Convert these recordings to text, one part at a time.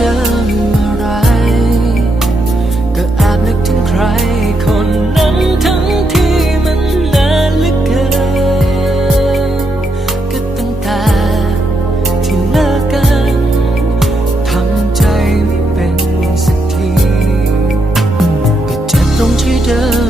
เดิมอะไร ก็แอบนึกถึงใครคนนั้นทั้งที่มันนานเหลือเกินก็ตั้งแต่ที่เลิกกันทำใจไม่เป็นสักทีก็เจ็บตรงที่เดิม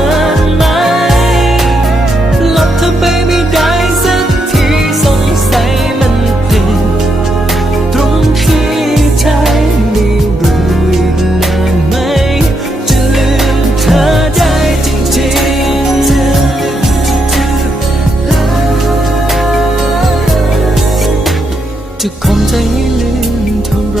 จะคงใจให้ลืมเท่าไร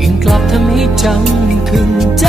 ยิ่งกลับทำให้จำขึ้นใจ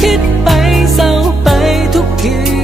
คิดไปเศร้าไปทุกที